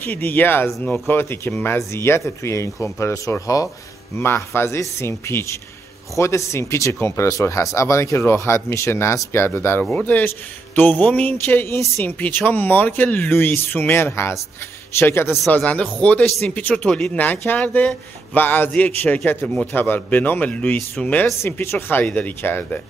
یکی دیگه از نکاتی که مزیت توی این کمپرسورها محفظه سیمپیچ خود سیمپیچ کمپرسور هست. اولا که راحت میشه نصب کرد و در آوردش. دوم اینکه این سیمپیچ ها مارک لوی سومر هست. شرکت سازنده خودش سیمپیچ رو تولید نکرده و از یک شرکت معتبر به نام لوی سومر سیمپیچ رو خریداری کرده.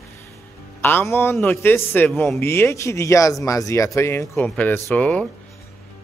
اما نکته سوم یکی دیگه از مزیت های این کمپرسور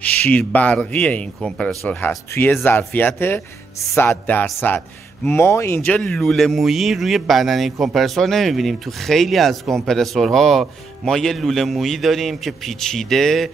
شیربرقی این کمپرسور هست. توی ظرفیت 100 درصد. ما اینجا لوله مویی روی بدن این کمپرسور نمی‌بینیم. تو خیلی از کمپرسورها ما یه لوله مویی داریم که پیچیده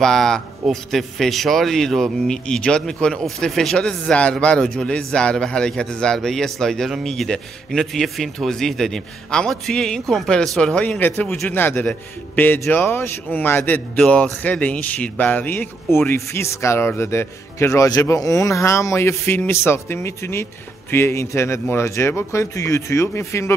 و افت فشاری رو ایجاد می‌کنه. افت فشار ضربه رو جلوی ضربه حرکت ضربه ای اسلایدر رو می‌گیره. اینو توی فیلم توضیح دادیم. اما توی این کمپرسورها این قطعه وجود نداره. به جاش اومده داخل این شیربرقی یک orifice قرار داده که راجع به اون هم ما یه فیلمی ساختیم. می‌تونید توی اینترنت مراجعه بکنید. تو یوتیوب این فیلم رو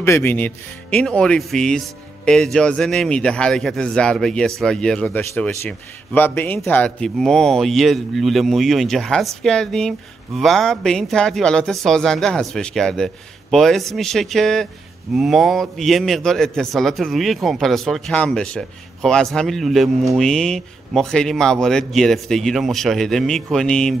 ببینید. این orifice اجازه نمیده حرکت ضربه slider رو داشته باشیم. و به این ترتیب ما یه لوله مویی رو اینجا حذف کردیم و به این ترتیب البته سازنده حذفش کرده. باعث میشه که ما یه مقدار اتصالات روی کمپرسور کم بشه. خب از همین لوله مویی ما خیلی موارد گرفتگی رو مشاهده می‌کنیم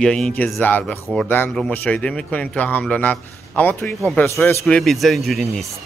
یا اینکه ضربه خوردن رو مشاهده می‌کنیم تو حمل و نقل. اما توی این کمپرسور screw ی Bitzer اینجوری نیست.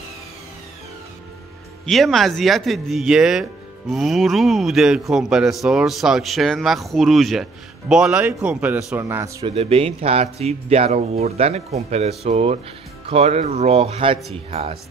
یه مزیت دیگه ورود کمپرسور suction و خروجه. بالای کمپرسور نصب شده. به این ترتیب در آوردن کمپرسور کار راحتی هست.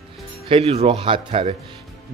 خیلی راحت تره.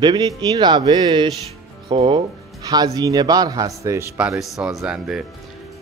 ببینید این روش خب هزینه بر هستش برای سازنده.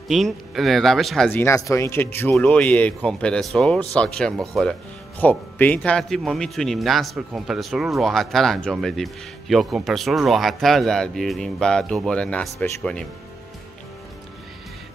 این روش هزینه است تا اینکه جلوی کمپرسور ساکشن بخوره. خب به این ترتیب ما می‌تونیم نصب کمپرسور رو راحتتر انجام بدیم یا کمپرسور رو راحتتر در بیاریم و دوباره نصبش کنیم.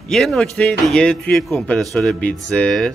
یه نکته دیگه توی کمپرسور بیتزر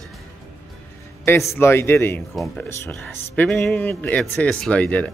اسلایدر این کمپرسور هست. ببینید این اسلایدره.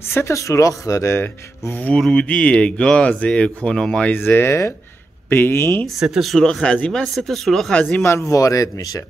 سه تا سوراخ داره. ورودی گاز اکونومایزر به این سه تا سوراخ از این و سه تا سوراخ از این من وارد میشه.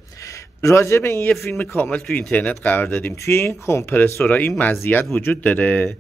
راجع به این یه فیلم کامل تو اینترنت قرار دادیم. توی این کمپرسورها این مزیت وجود داره.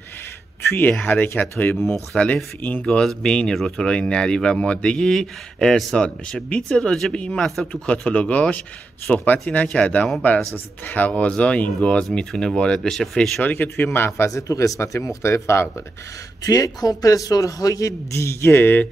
توی حرکت های مختلف این گاز بین روتورهای نری و مادهی ارسال میشه. بیتز راجع به این مطلب تو کاتالوگاش صحبتی نکرده اما بر اساس تقاضا این گاز می‌تونه وارد بشه. فشاری که توی محفظه تو قسمت مختلف فرق داره. توی کمپرسورهای دیگه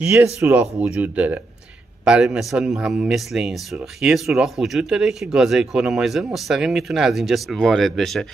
یه سوراخ وجود داره. برای مثال هم مثل این سوراخ. یه سوراخ وجود داره که گاز اکونومایزر مستقیم می‌تونه از اینجا وارد بشه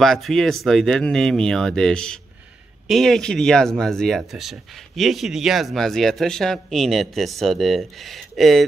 و توی اسلایدر نمیادش. این یکی دیگه از مزیتاشه یکی دیگه از مزیتاش هم این اتصاده.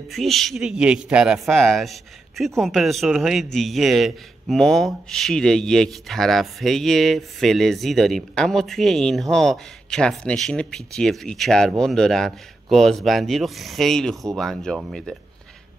توی شیر یک طرفش توی کمپرسورهای دیگه ما شیر یک طرفه فلزی داریم. اما توی اینها کفنشین ای کربن دارن گازبندی رو خیلی خوب انجام میده.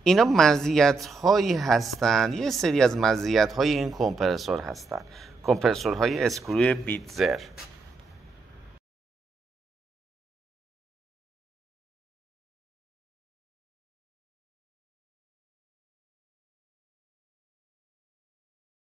اینا مزیت هایی هستند یه سری از مزیت های این کمپرسور هستند کمپرسورهای اسکروی بیتزر.